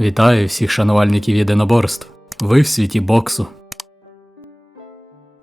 Вітаю всіх шанувальників єдиноборств. Ви в світі боксу.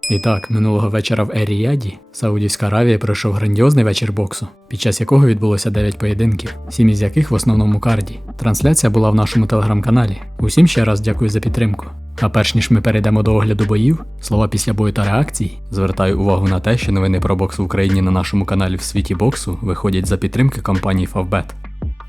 І так, минулого вечора в Еріяді Саудівська Аравія пройшов грандіозний вечір боксу, під час якого відбулося 9 поєдинків, сім із яких в основному карді. Трансляція була в нашому телеграм-каналі. Усім ще раз дякую за підтримку. А перш ніж ми перейдемо до огляду боїв, слова після бою та реакцій, звертаю увагу на те, що новини про бокс в Україні на нашому каналі в світі боксу виходять за підтримки компанії Favbet.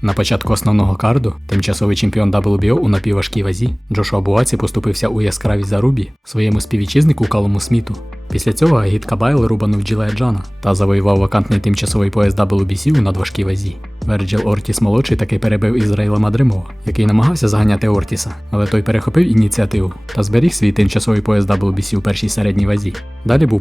На початку основного карду тимчасовий чемпіон WBO у напівважкій вазі Джошуа Буаці поступився у яскравій зарубі своєму співвітчизнику Калому Сміту. Після цього Агіт Кабайл рубанув Джилея Джана та завоював вакантний тимчасовий пояс WBC у надважкій вазі. Верджил Ортіс молодший таки перебив Ізраїла Мадримова, який намагався заганяти Ортіса, але той перехопив ініціативу та зберіг свій тимчасовий пояс WBC у першій середній вазі. Далі був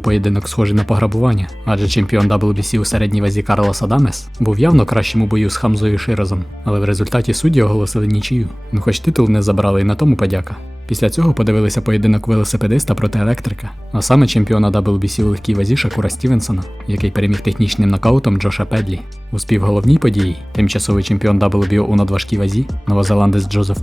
поєдинок схожий на пограбування, адже чемпіон WBC у середній вазі Карлос Адамес був явно кращим у бою з Хамзою Широзом, але в результаті судді оголосили нічию. Ну хоч титул не забрали і на тому подяка. Після цього подивилися поєдинок велосипедиста проти електрика, а саме чемпіона WBC у легкій вазі Шакура Стівенсона, який переміг технічним нокаутом Джоша Педлі. У співголовній події тимчасовий чемпіон WBO у надважкій вазі, новозеландець Джозеф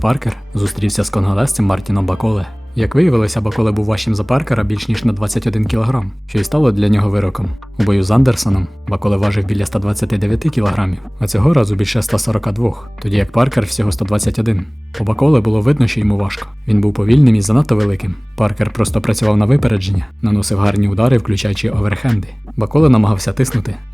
Паркер зустрівся з конголезцем Мартіном Баколе. Як виявилося, Баколе був важчим за Паркера більш ніж на 21 кг, що й стало для нього вироком. У бою з Андерсоном Баколе важив біля 129 кг, а цього разу більше 142, тоді як Паркер всього 121. По Баколе було видно, що йому важко. Він був повільним і занадто великим. Паркер просто працював на випередження, наносив гарні удари, включаючи оверхенди. Баколе намагався тиснути,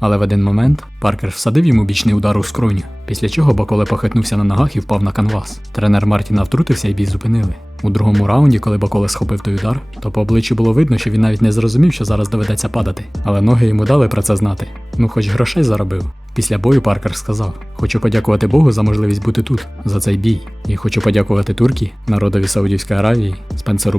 але в один момент Паркер всадив йому бічний удар у скроню, після чого Баколе похитнувся на ногах і впав на канвас. Тренер Мартіна втрутився і бій зупинили. У другому раунді, коли Баколе схопив той удар, то по обличчю було видно, що він навіть не зрозумів, що зараз доведеться падати. Але ноги йому дали про це знати. Ну, хоч грошей заробив. Після бою Паркер сказав: Хочу подякувати Богу за можливість бути тут, за цей бій. І хочу подякувати Туркі, народові Саудівської Аравії, Спенсеру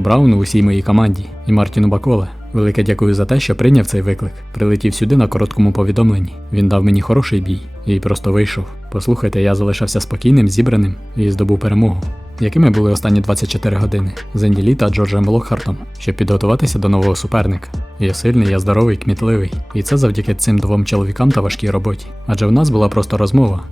Брауну, усій моїй команді і Мартіну Баколе. Велике дякую за те, що прийняв цей виклик. Прилетів сюди на короткому повідомленні. Він дав мені хороший бій і просто вийшов. Послухайте, я залишався спокійним, зібраним і здобув перемогу. Якими були останні 24 години з Енді та Джорджем Локхартом, щоб підготуватися до нового суперника? Я сильний, я здоровий, кмітливий. І це завдяки цим двом чоловікам та важкій роботі. Адже в нас була просто розмова.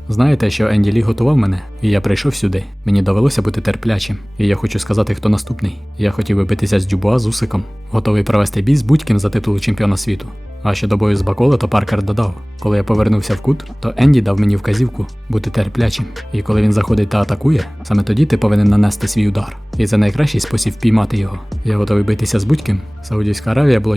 Знаєте, що Енді Лі готував мене, і я прийшов сюди. Мені довелося бути терплячим. І я хочу сказати, хто наступний. Я хотів би битися з Дюбуа з Усиком, готовий провести бій з будь-ким за титул чемпіона світу. А щодо бою з Баколо, то Паркер додав: коли я повернувся в кут, то Енді дав мені вказівку бути терплячим. І коли він заходить та атакує, саме тоді ти повинен нанести свій удар. І це найкращий спосіб впіймати його. Я готовий битися з будь-ким. Саудівська Аравія була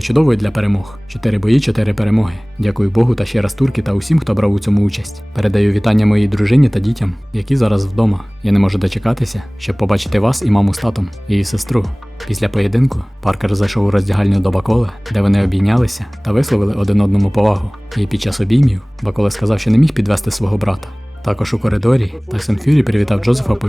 чудовою для перемог. Чотири бої, чотири перемоги. Дякую Богу та ще раз турки та усім, хто брав у цьому участь. Передаю вітання моїй дружині та дітям, які зараз вдома. Я не можу дочекатися, щоб побачити вас і маму з татом, її сестру. Після поєдинку Паркер зайшов у роздягальню до Баколе, де вони обійнялися та висловили один одному повагу. І під час обіймів Баколе сказав, що не міг підвести свого брата. Також у коридорі Тайсон Фюрі привітав Джозефа по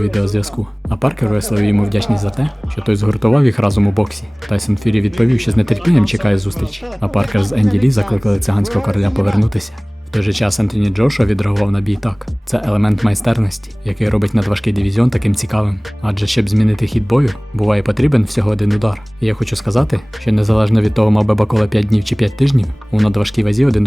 відеозв'язку, а Паркер висловив йому вдячність за те, що той згуртував їх разом у боксі. Тайсон Фюрі відповів, що з нетерпінням чекає зустрічі, а Паркер з Енді Лі закликали циганського короля повернутися. Той же час Ентоні Джошуа відреагував на бій так. Це елемент майстерності, який робить надважкий дивізіон таким цікавим. Адже щоб змінити хід бою, буває потрібен всього один удар. І я хочу сказати, що незалежно від того, мав би Бакола 5 днів чи 5 тижнів, у надважкій вазі один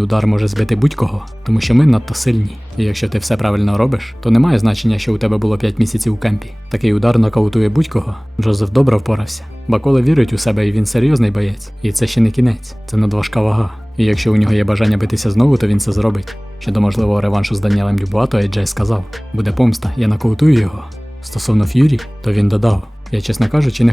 удар може збити будь-кого, тому що ми надто сильні. І якщо ти все правильно робиш, то немає значення, що у тебе було 5 місяців у кемпі. Такий удар нокаутує будь-кого. Джозеф добре впорався. Бакола вірить у себе і він серйозний боєць. І це ще не кінець, це надважка вага. І якщо у нього є бажання битися знову, то він це зробить. Щодо можливого реваншу з Даніелем Дюбуа, то сказав: буде помста, я нокаутую його. Стосовно Ф'юрі, то він додав. Я, чесно кажучи, не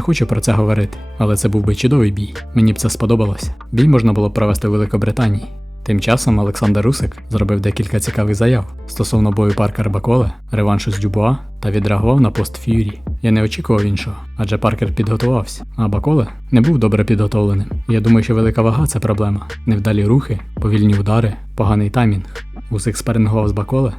хочу про це говорити, але це був би чудовий бій. Мені б це сподобалося. Бій можна було б провести в Великобританії. Тим часом Олександр Русик зробив декілька цікавих заяв стосовно бою Паркер Баколе, реваншу з Дюбуа та відреагував на пост Ф'юрі. Я не очікував іншого, адже Паркер підготувався, а Баколе не був добре підготовленим. Я думаю, що велика вага це проблема. Невдалі рухи, повільні удари, поганий таймінг. Усик спарингував з Баколе.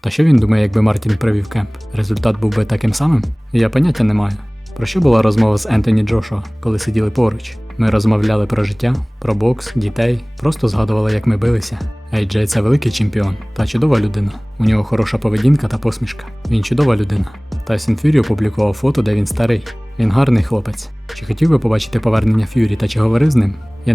Та що він думає, якби Мартін провів кемп? Результат був би таким самим? Я поняття не маю. Про що була розмова з Ентоні Джошуа, коли сиділи поруч? Ми розмовляли про життя, про бокс, дітей, просто згадували, як ми билися. Ейджей це великий чемпіон та чудова людина. У нього хороша поведінка та посмішка. Він чудова людина. Тайсон Фюрі опублікував фото, де він старий. Він гарний хлопець. Чи хотів би побачити повернення Фюрі та чи говорив з ним? Я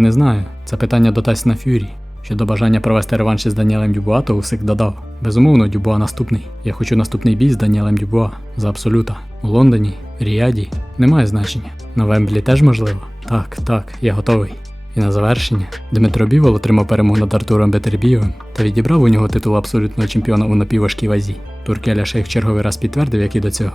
не знаю. Це питання до Тайсона Фюрі. Щодо бажання провести реванш із Даніелем Дюбуа, то Усик додав: Безумовно, Дюбуа наступний. Я хочу наступний бій з Даніелем Дюбуа за абсолюта. У Лондоні, Ріаді, немає значення. На Вемблі теж можливо. Так, так, я готовий. І на завершення Дмитро Бівол отримав перемогу над Артуром Бетербієвим та відібрав у нього титул абсолютного чемпіона у напівважкій вазі. Туркеля Шейх черговий раз підтвердив, як і до цього,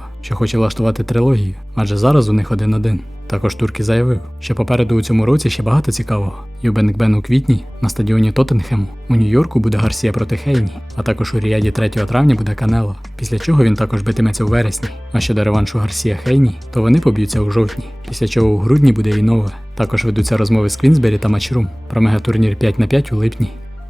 що хоче влаштувати трилогію, адже зараз у них один-один. Також Турки заявив, що попереду у цьому році ще багато цікавого. Юбенкбен у квітні на стадіоні Тоттенхему. У Нью-Йорку буде Гарсія проти Хейні, а також у Ріаді 3 травня буде Канело. Після чого він також битиметься у вересні. А щодо реваншу Гарсія Хейні, то вони поб'ються у жовтні. Після чого у грудні буде і нове. Також ведуться розмови з Квінсбері та Матчрум про мегатурнір 5 на 5 у липні.